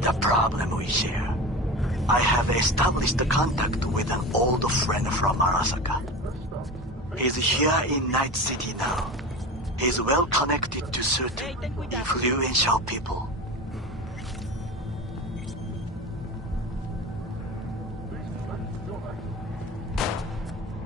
the problem we share. I have established a contact with an old friend from Arasaka. He's here in Night City now. He's well connected to certain influential people.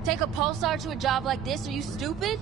Take a pulsar to a job like this? Are you stupid?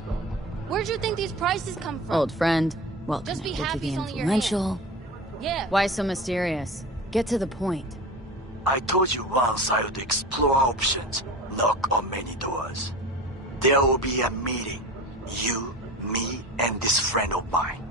Where'd you think these prices come from? Old friend. Well, Just be connected to happy the it's only your influential. Yeah. Why so mysterious? Get to the point. I told you once I would explore options, knock on many doors. There will be a meeting. You, me, and this friend of mine.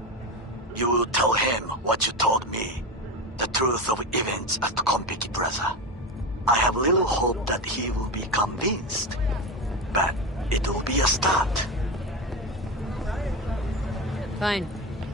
You will tell him what you told me. The truth of events at Konpeki Plaza. I have little hope that he will be convinced. But it will be a start. Fine.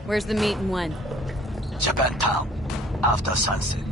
Where's the meet and when? Japantown. After sunset.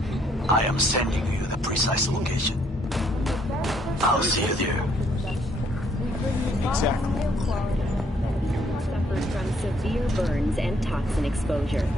I am sending you the precise location. I'll see you there. Exactly. Suffers from severe burns and toxin exposure.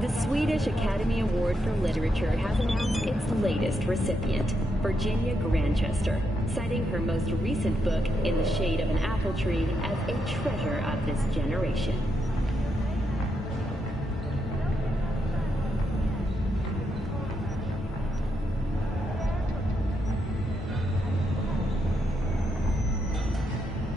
The Swedish Academy Award for Literature has announced its latest recipient, Virginia Grantchester, citing her most recent book, In the Shade of an Apple Tree, as a treasure of this generation.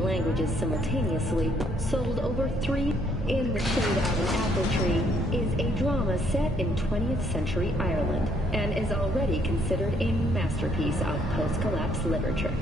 Languages simultaneously, sold over three in the Shade of an Apple Tree, is a drama set in 20th century Ireland, and is already considered a masterpiece of post-collapse literature.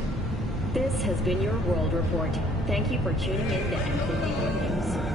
This has been your World Report. Thank you for tuning in to MPV News.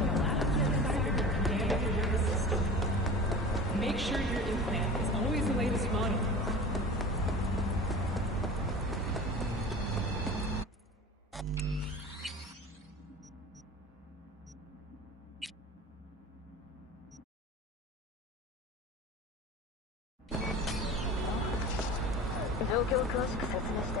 状況を詳しく説明して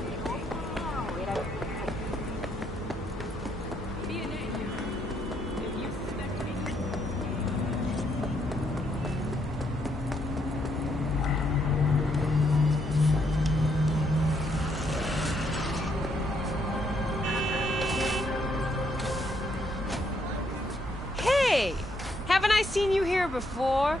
Haven't I seen you here before?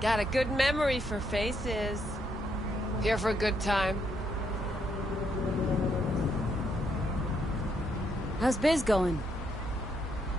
Got a good memory for faces. Here for a good time. How's biz going?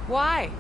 Why?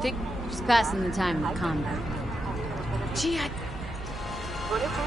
Think... Just passing the time in combat. Gee, I...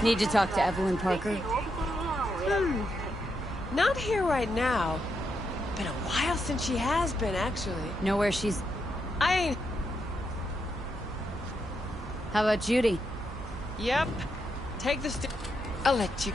Need to talk to Evelyn Parker? Hmm. Not here right now. Been a while since she has been, actually. Know where she's... I ain't... How about Judy? Yep. Take the st- I'll let you...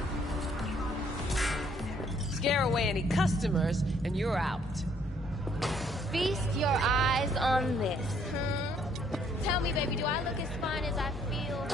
Scare away any customers, and you're out. Feast your eyes on this, hmm? Tell me, baby, do I look as fine as I feel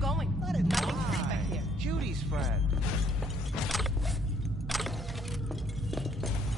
where are you going? Nothing back here. Judy's friend.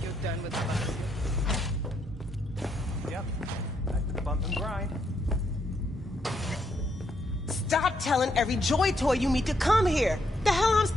You're done with the bus. Yep. Back to the bump and grind. Stop telling every joy toy you meet to come here. The hell I'm...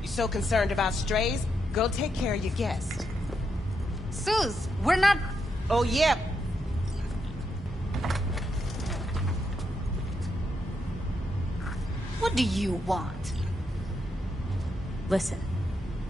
You so concerned about strays? Go take care of your guest. Suze, we're not... Oh, yeah. What do you want? Listen.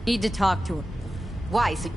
Need to talk to her. Why is it...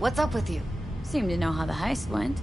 What's up with you? Seem to know how the heist went.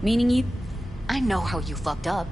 Meaning you... I know how you fucked up.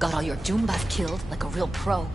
Got all your choombas killed like a real pro.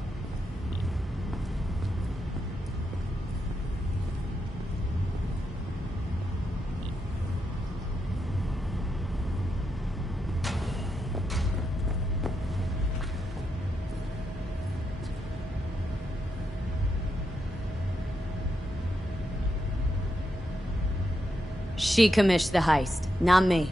She commissioned the heist, not me.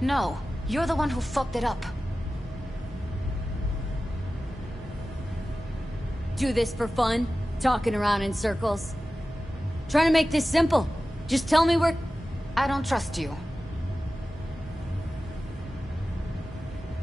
No, you're the one who fucked it up. Do this for fun? Talking around in circles? Trying to make this simple. Just tell me where... I don't trust you.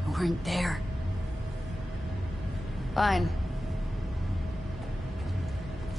I weren't there. Fine.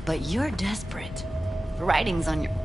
But you're desperate. Writing's on your...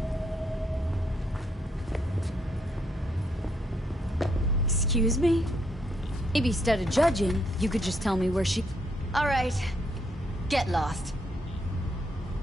Excuse me? Maybe instead of judging, you could just tell me where she... All right. Get lost.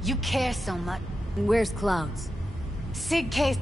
You care so much. Where's Clouds? Sig case...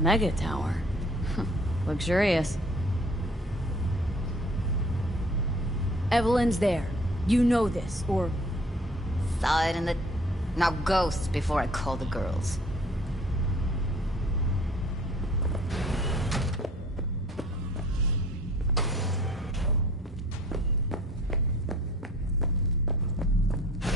Mega Tower. Luxurious. Evelyn's there. You know this, or... Saw it in the... Now ghosts before I call the girls.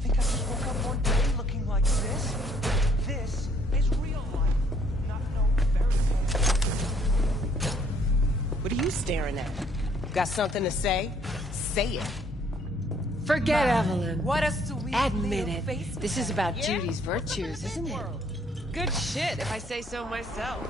Think I just woke up one day looking like this? This is real life, not no fairy tale. What are you staring at? Got something to say? Say it. Forget Evelyn. What a sweet Admit little it. face. This is about Judy's virtues, isn't it? Good shit, if I say so myself.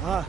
Huh.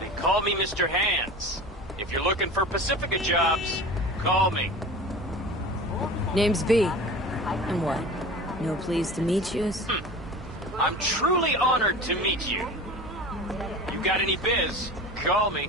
They call me Mr. Hands. If you're looking for Pacifica jobs, call me. Name's V. And what? No pleased to meet yous? Hmm. I'm truly honored to meet you. You got any biz, call me.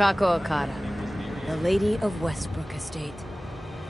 Wakako Okada, the Lady of Westbrook Estate.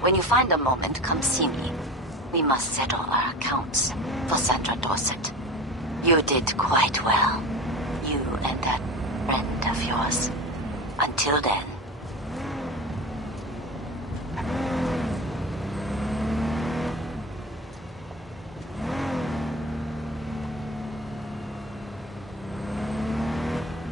When you find a moment, come see me. We must settle our accounts for Sandra Dorset. You did quite well. You and that friend of yours. Until then.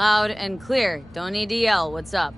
Loud and clear. Don't need to yell. What's up?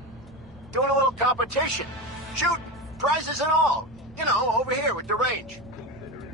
Doing a little competition. Shoot, prizes and all. You know, over here with the range.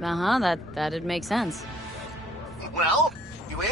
Uh huh. That that'd make sense. Well, you in?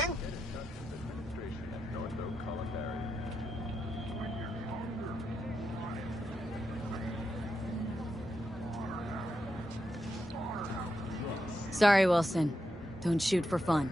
Sorry, Wilson. Don't shoot for fun.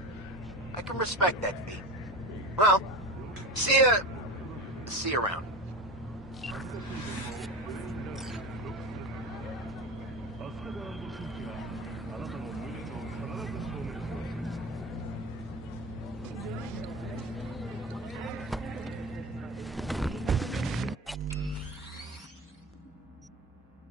I can respect that, V. Well. See around.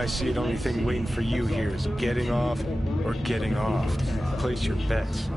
I see it, only thing waiting for you here is getting off or getting off. Place your bets.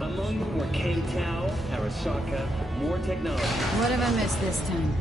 Among were Kang Tao, Arasaka, more technology. What have I missed this time?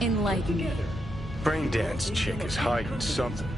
Enlighten me. Braindance chick is hiding something.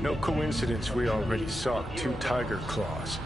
No coincidence we already saw two Tyger Claws.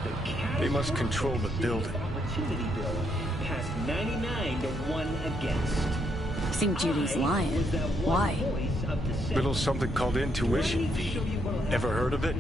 They must control the building. Opportunity bill passed 99 to 1 against. I think Judy's lying. Why? Little something called intuition, Ever heard of it?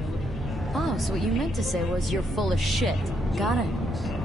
Oh, so what you meant to say was you're full of shit. Got it.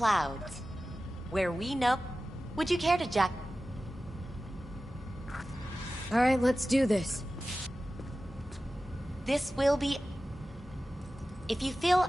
Clouds, where we know. Would you care to jack? All right, let's do this. This will be. If you feel.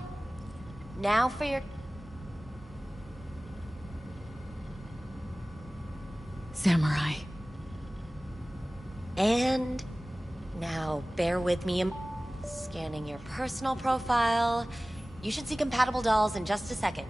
Now for your. Samurai. And. Now, bear with me. I'm scanning your personal profile. You should see compatible dolls in just a second.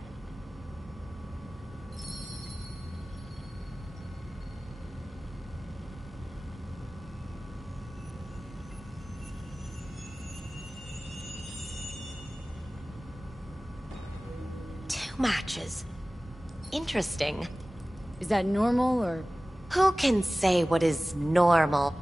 Interesting. Is that normal or? Who can say what is normal?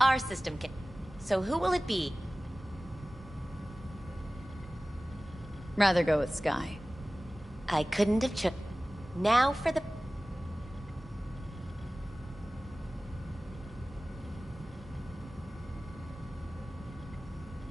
Our system can. So who will it be? Rather go with Sky. I couldn't have cho- Now for the...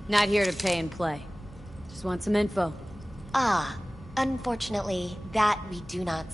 Not here to pay and play. Just want some info. Ah, unfortunately, that we do not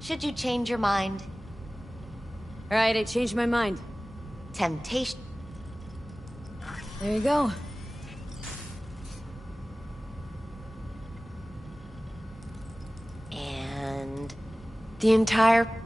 Should you change your mind? Alright, I changed my mind. Temptation. There you go. And... The entire...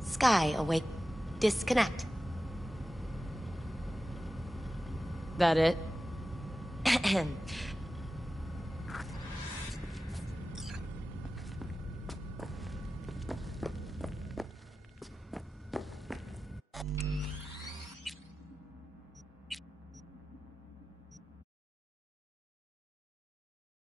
Sky awake. Disconnect. That it?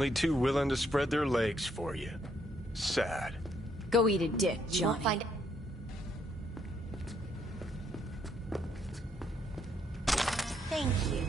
Only two willing to spread their legs for you. Sad. Go eat a dick, You won't Johnny. find... Thank you.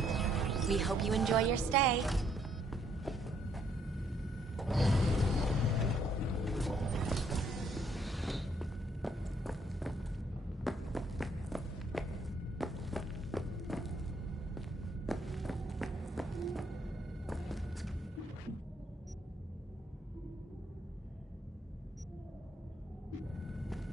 We hope you enjoy your stay.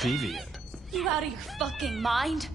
Deviant. You out of your fucking mind?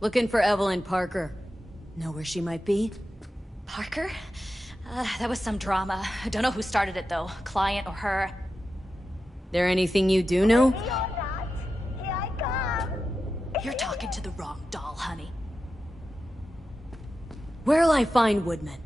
Looking for Evelyn Parker. Know where she might be? Parker? Uh, that was some drama. I don't know who started it though, client or her. There anything you do know? You're not Here I come. You're talking to the wrong doll, honey. Where'll I find Woodman?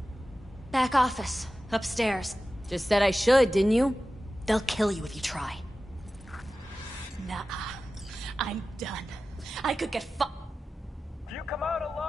Back office, upstairs. Just said I should, didn't you? They'll kill you if you try. Nah, I'm done. I could get fu- If you come out alone,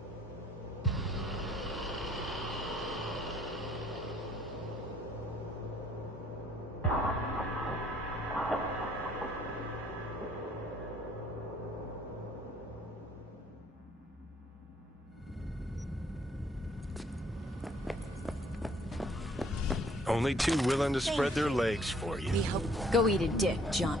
Only two willing to Thank spread their legs for you. We hope. Go eat a dick, John.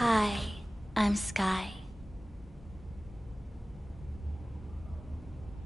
Hi, I'm Sky.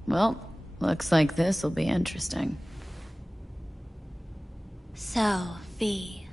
Well, looks like this'll be interesting. So, V.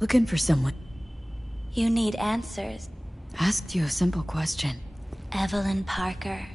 Looking for someone. You need answers. Asked you a simple question. Evelyn Parker.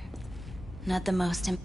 Not the most im-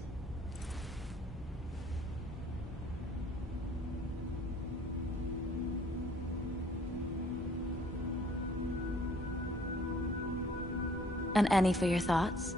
And any for your thoughts?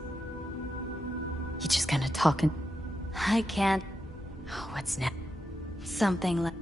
You just kinda talking. I can't. Oh, What's next? Something like.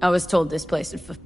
I was told this place would f-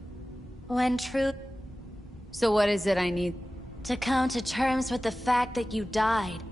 When true. So what is it I need? To come to terms with the fact that you died.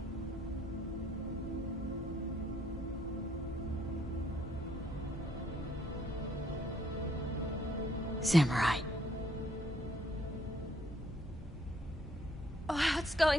Samurai.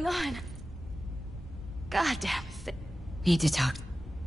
Going on? Goddamn thing. Need to talk.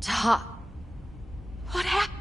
Talk. What happened?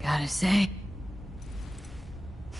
Gotta say.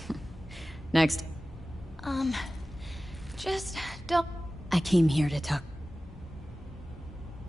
Next. Um, just don't. I came here to talk.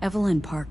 Evelyn Park.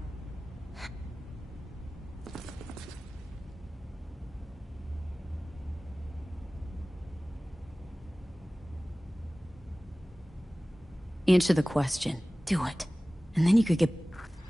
Answer the question. Do it. And then you could get...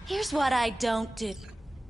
Here's what I don't do.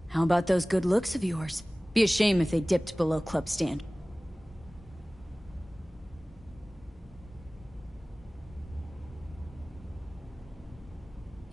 How about those good looks of yours? Be a shame if they dipped below club stand.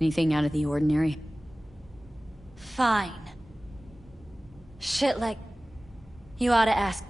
Anything out of the ordinary? Fine. Shit like. You ought to ask.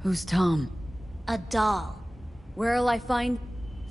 Who's Tom? A doll. Where'll I find...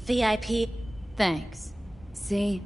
VIP. Thanks. See?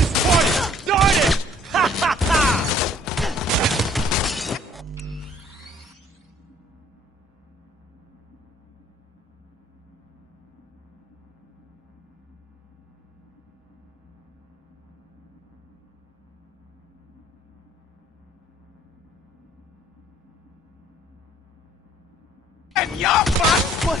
And your fuck! What,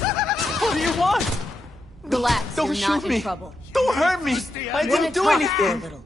what do you want? Relax, Don't you're shoot not in me. trouble. Don't hurt me. I didn't do talk for a anything.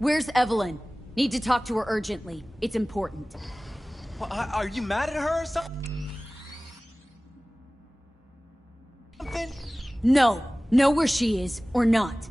Where's Evelyn? Need to talk to her urgently. It's important. Well, are are you mad at her or something? Something? No. Know where she is, or not.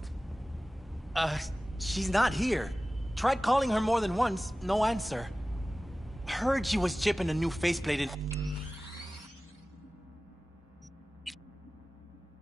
Uh, she's not here. Tried calling her more than once, no answer. Heard she was chipping a new faceplate in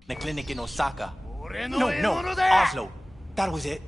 the clinic in Osaka. No, no, Oslo. That was it.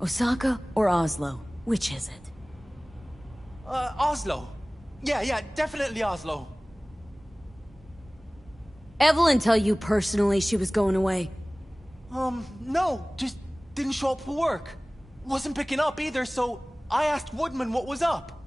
Osaka or Oslo? Which is it? Uh, Oslo. Yeah, yeah, definitely Oslo. Evelyn tell you personally she was going away. Um, no, just didn't show up for work. Wasn't picking up either, so I asked Woodman what was up.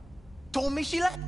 Told me she left.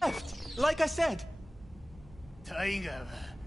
Left, like I said. Tiger.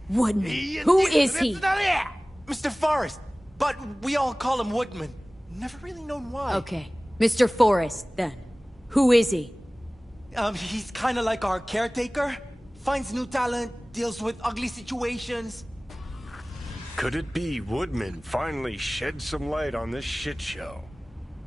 Woodman. Who is he? Mr. Forrest, but we all call him Woodman. Never really known why. Okay. Mr. Forrest, then. Who is he? Um, he's kind of like our caretaker. Finds new talent, deals with ugly situations. Could it be Woodman finally shed some light on this shit show?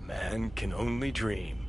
Man can only dream.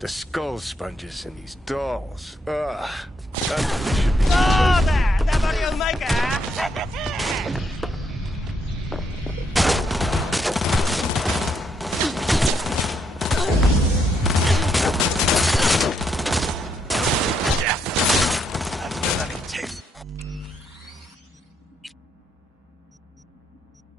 The skull sponges in these dolls. Ugh. They should be. ¡Toda! ¡Te varios Micah!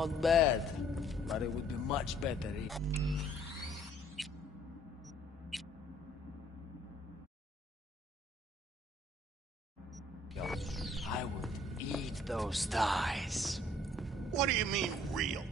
Not bad, but it would be much better if... I would eat those thighs. What do you mean, real?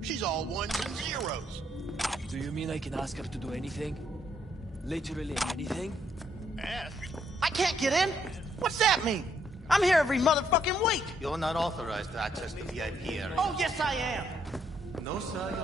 She's all ones and zeros. Do you mean I can ask her to do anything? Literally anything? Ask? I can't get in? What's that mean? I'm here every motherfucking week. You're not authorized to access the VIP area. Oh, yes, I am. No, sir,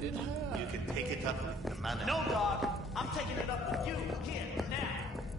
you're not. You can take it up with the manager. No, dog. I'm taking it up with you. Here, now.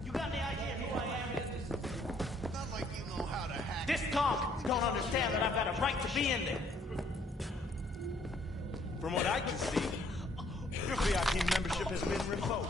You got any idea who I am? Not like you know how to hack. This conk don't understand that I've got a right to be in there. From what I can see, your VIP membership has been revoked.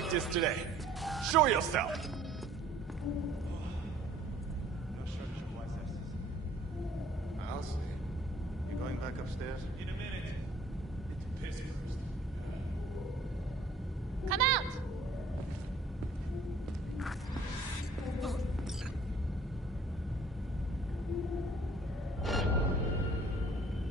Like this today. Show yourself.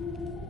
あ!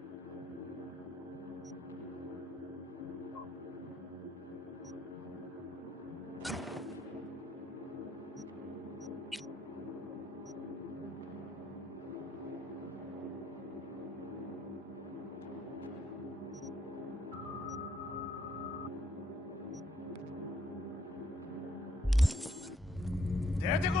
出てこい。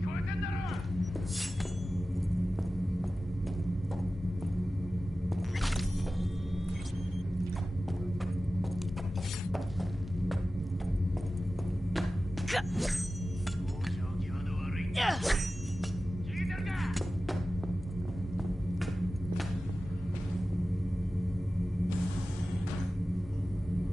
聞こえてんだろ。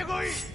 すてこい。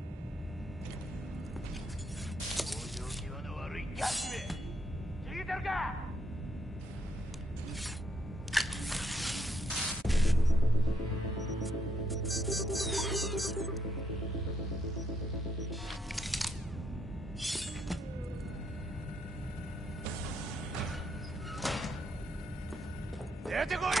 てこい！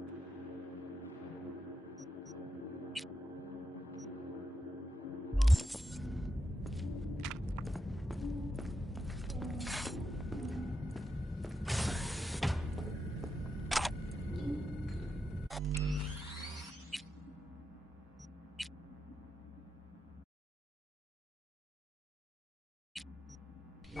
出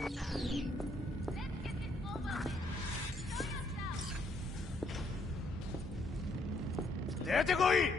てこい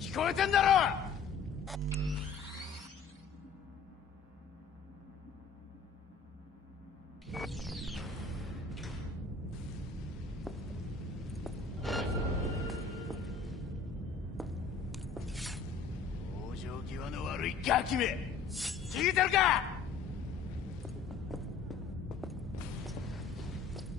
聞こえてんだろガキめ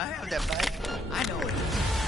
I have that bike. I know it.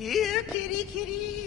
Here, kitty, kitty.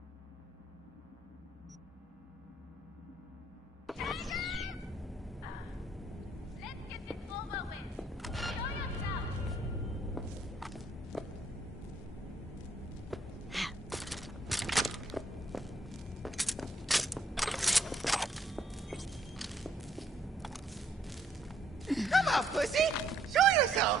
Pussy. Show yourself.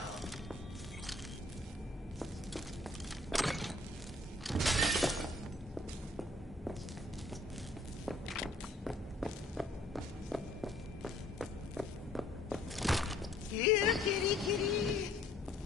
Here, kitty, kitty.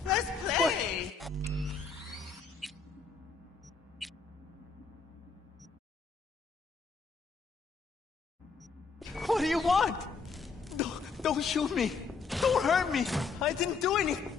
Let's play. What do you want? Don't, don't shoot me. Hurt me. I didn't do anything.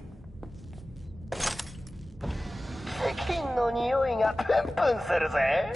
金の匂いがプンプンするぜ。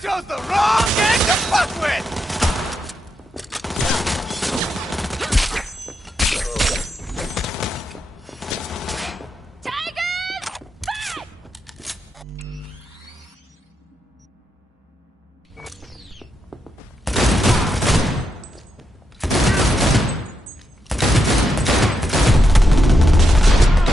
Chose the wrong gang to fuck with!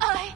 I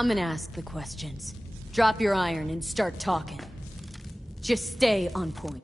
I'm gonna ask the questions. Drop your iron and start talking. Just stay on point.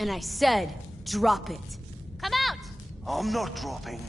And I said, drop it. Come out! I'm not dropping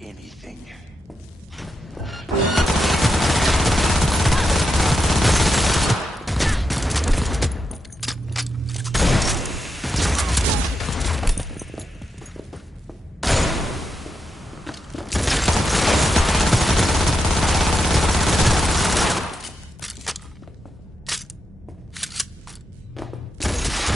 anything.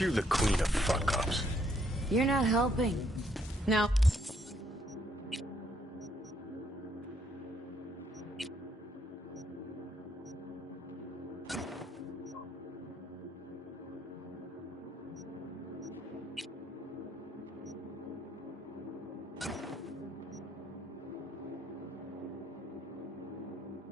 You the queen of fuck-ups? You're not helping. Now,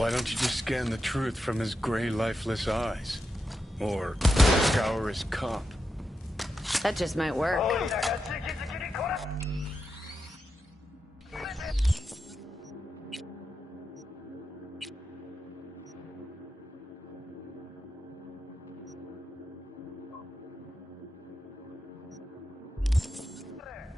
why don't you just scan the truth from his gray, lifeless eyes? Or scour his comp? That just might work.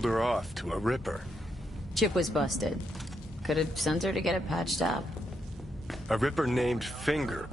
Sold her off to a ripper. Chip was busted. Could have sent her to get it patched up. A ripper named Finger.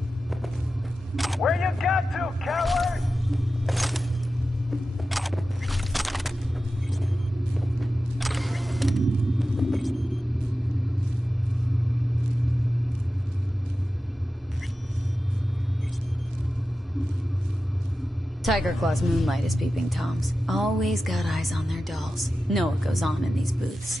Tyger Claws moonlight is peeping toms. Always got eyes on their dolls. Know what goes on in these booths.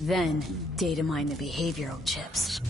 Then, data mine the behavioral chips.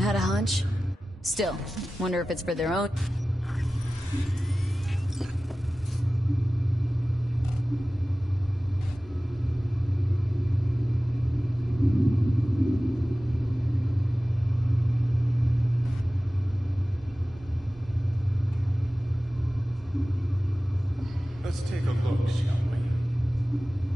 Had a hunch? Still, wonder if it's for their own.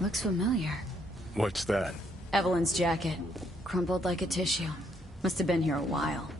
Looks familiar. What's that? Evelyn's jacket. Crumpled like a tissue. Must have been here a while.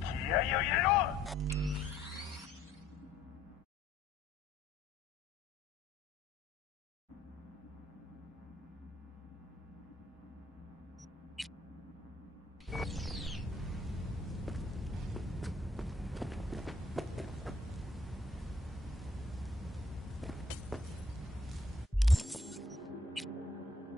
기아여 일로!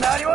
なり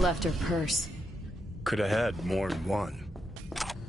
Left her purse. Could have had more than one.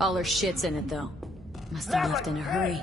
All her shit's in it, though. Must have left in a hurry.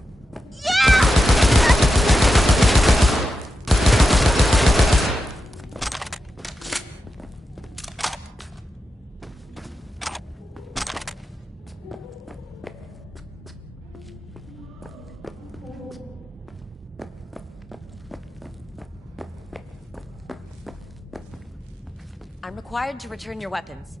Required to return your weapons.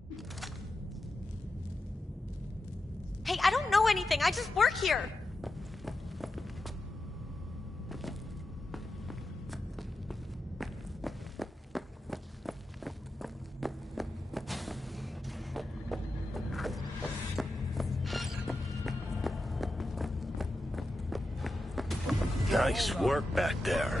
Nice work back there.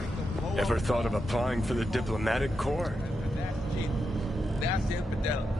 Ever thought of applying for the diplomatic corps? That's infidelity.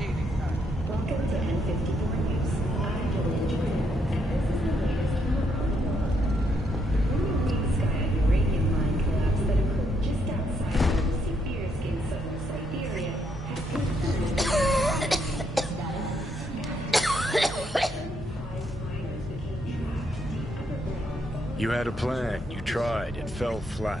Had a plan, you tried, it fell flat.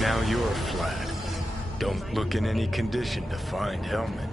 Now you're flat. Don't look in any condition to find Hellman.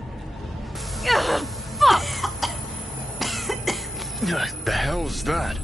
the hell's that?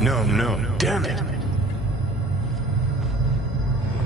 No, no, damn it.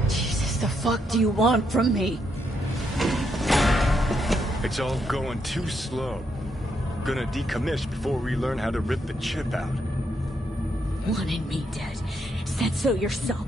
Jesus, the fuck do you want from me? It's all going too slow. Gonna decommission before we learn how to rip the chip out. Wanted me dead. Said so yourself.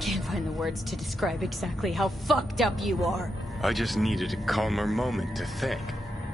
Can't find the words to describe exactly how fucked up you are. I just needed a calmer moment to think.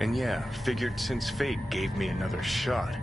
And yeah, figured since fate gave me another shot,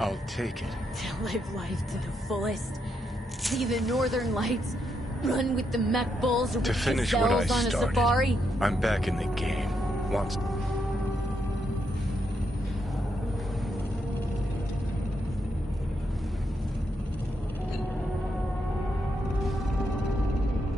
I'll take it. To live life to the fullest. See the northern lights. Run with the mech bulls or To finish what I gazelles on a started, safari. I'm back in the game. Once.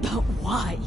But why?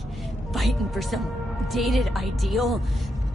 Fighting for some dated ideal?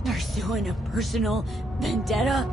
Pursuing a personal vendetta?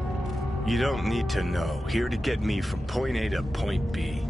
You don't need to know. Here to get me from point A to point B.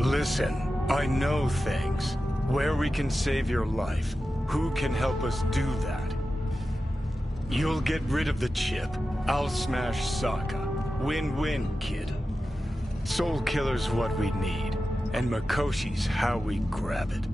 Listen, I know things. Where we can save your life. Who can help us do that? You'll get rid of the chip. I'll smash Sokka. Win-win, kid. Soulkiller's what we need. And Mikoshi's how we grab it.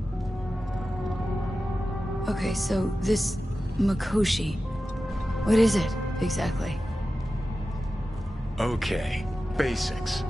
Okay, so this Mikoshi. What is it, exactly? Okay, basics.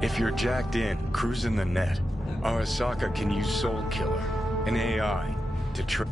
If you're jacked in, cruising the net, Arasaka can use Soulkiller, an AI, to tr-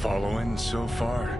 Following so far?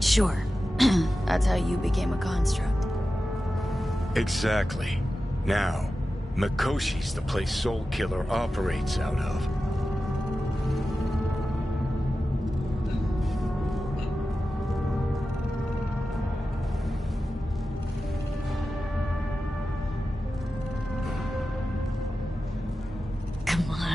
Sure. That's how you became a construct. Exactly. Now, Mikoshi's the place Soulkiller operates out of.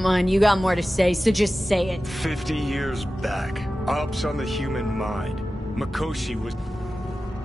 Come on, you got more to say, so just say it. Fifty years back, ops on the human mind. Mikoshi was...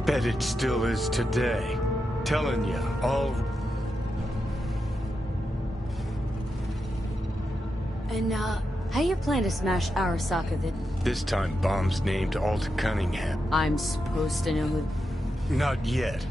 Bet it still is today. Telling you, all... And, uh, how you plan to smash Arasaka then? This time bombs named Alta Cunningham. I'm supposed to know who... Not yet.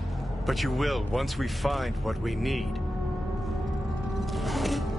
But you will once we find what we need.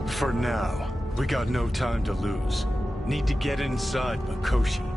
For now, we got no time to lose. Need to get inside Mikoshi.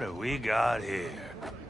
what do we got here?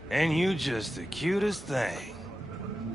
And you just the cutest thing.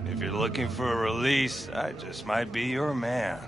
If you're looking for a release, I just might be your man.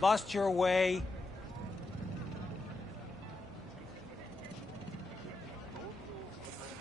Lost your way.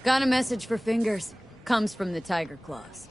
Got a message for Fingers. Comes from the Tyger Claws.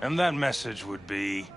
And that message would be?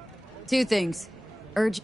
Two things. Urge...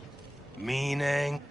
Meaning?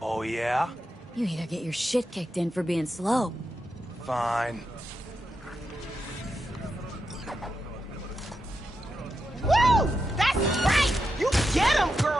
Oh yeah? You either get your shit kicked in for being slow. Fine. Get him, girl!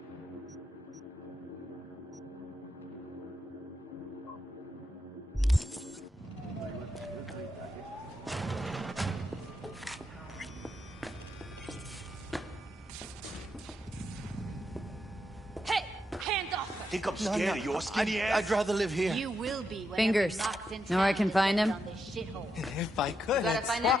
Think I'm No, scared no, of your skinny I'd, ass? I'd rather live here. You will be Fingers. every in Know where I can find left him? on this shithole. If I could. You gotta find that.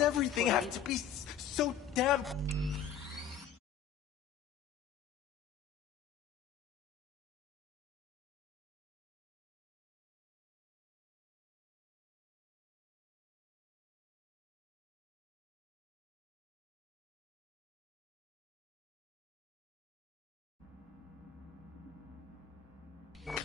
Everything have to be so damn...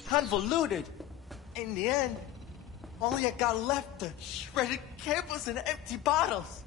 Convoluted. In the end, all you got left are shredded cables and empty bottles.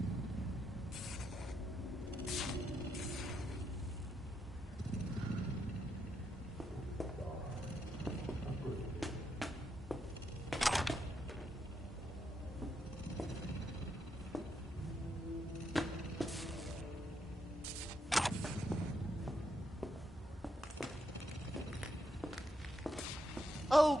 Oh,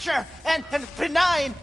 creature and, and benign,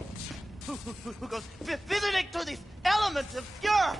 who, who, who- goes visiting through these elements obscure.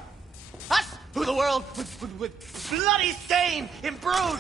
Us, who the world with, with, with bloody stain imbrued.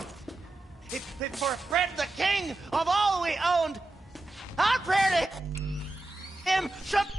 If, if for Fred the king of all we owned, our prayer to him should...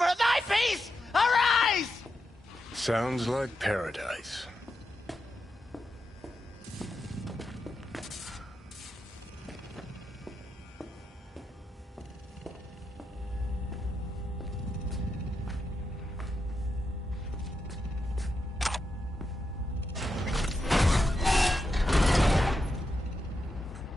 For thy peace, arise! Sounds like paradise.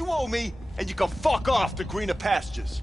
What you owe me, and you can fuck off to greener pastures.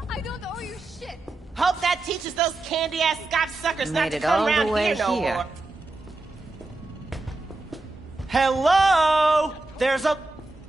I don't owe you shit. Hope that teaches those candy-ass Scotch suckers not to it come all the around way here no here. more. Hello? There's a...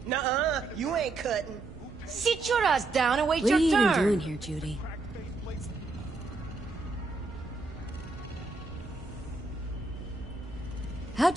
Nuh-uh, you ain't cutting. Sit your ass down and wait your turn. What are your you even doing here, Judy?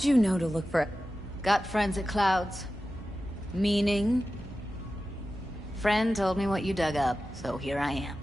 You know to look for... Got friends at Clouds. Meaning? Friend told me what you dug up, so here I am.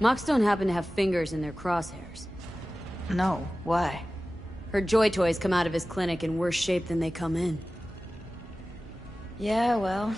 Mox don't happen to have fingers in their crosshairs. No, why? Her joy toys come out of his clinic in worse shape than they come in. Yeah, well,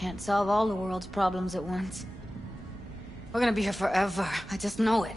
can't solve all the world's problems at once. We're gonna be here forever. I just know it.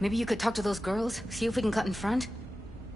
Maybe you could talk to those girls, see if we can cut in front?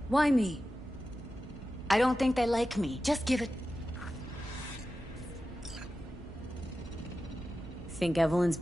Why me? I don't think they like me. Just give it. Think Evelyn's...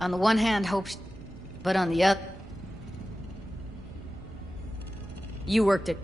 On the one hand, hope, sh- but on the other, You worked it.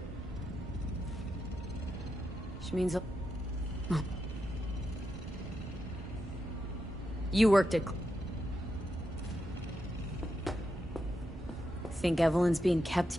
She means... You worked it. Think Evelyn's being kept...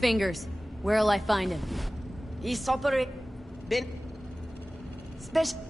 Fingers. Where'll I find him? He's operate... Been... Special...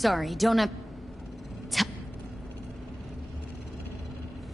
Sorry, don't have...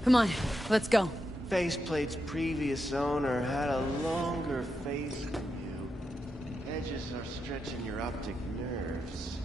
Come on, let's go. Faceplate's previous owner had a longer face than you. Edges are stretching your optic nerves.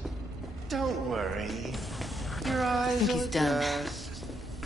Don't worry. Your eyes think he's done.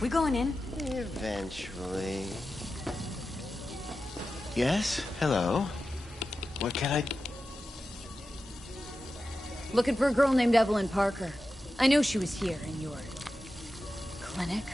We going in? Eventually. Yes? Hello? What can I... Looking for a girl named Evelyn Parker. I know she was here in your... clinic.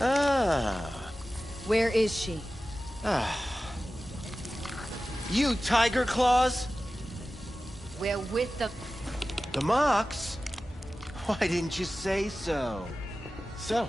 Ah. Where is she? Ah. You Tyger Claws? We're with the... The Mox? Why didn't you say so? So,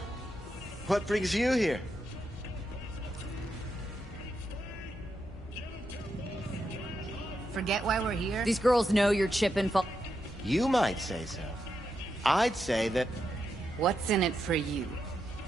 what brings you here? Forget why we're here? These girls know you're chipping fa- You might say so. I'd say that What's in it for you?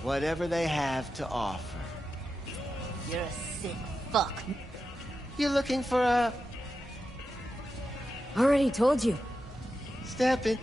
whatever they have to offer. You're a sick fuck. You're looking for a... Already told you. Step in.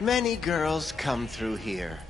Many girls come through here.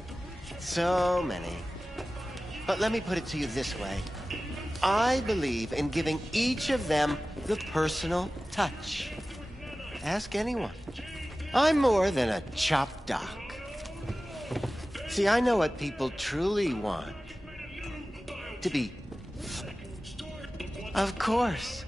So many. But let me put it to you this way. I believe in giving each of them the personal touch. Ask anyone. I'm more than a chop doc. See, I know what people truly want. To be... Of course.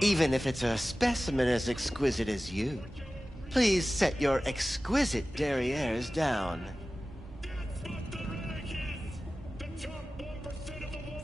Even if it's a specimen as exquisite as you. Please set your exquisite derrieres down.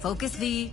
Focus V.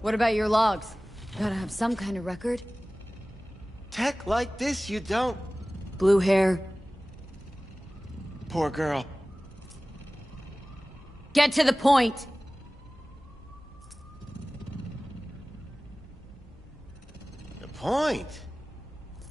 What about your logs? Gotta have some kind of record. Tech like this, you don't. Blue hair. Poor girl. Get to the point! The point?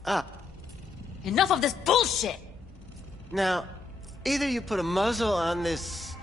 Ah, Enough of this bullshit! now, either you put a muzzle on this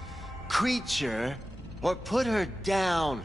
creature, or put her down.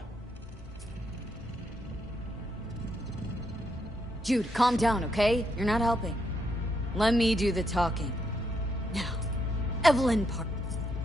Jude, calm down, okay? You're not helping. Let me do the talking. Now, Evelyn Park.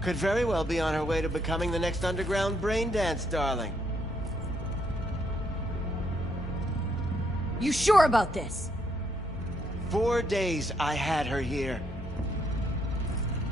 Could very well be on her way to becoming the next underground brain dance darling. You sure about this? Four days I had her here.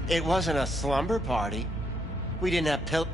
It wasn't a slumber party. We didn't have pill-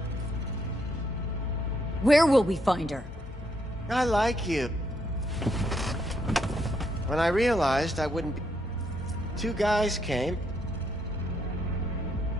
Where will we find her? I like you. When I realized I wouldn't be... Two guys came.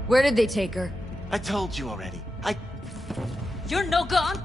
Where did they take her? I told you already. I... You're no gone?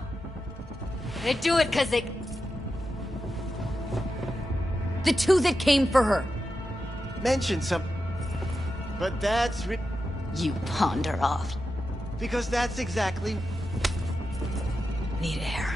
They do it because they... The two that came for her. Mentioned some... But that's... Re- You ponder off. because that's exactly... Need air.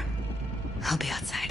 I'll be outside.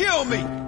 Kill me!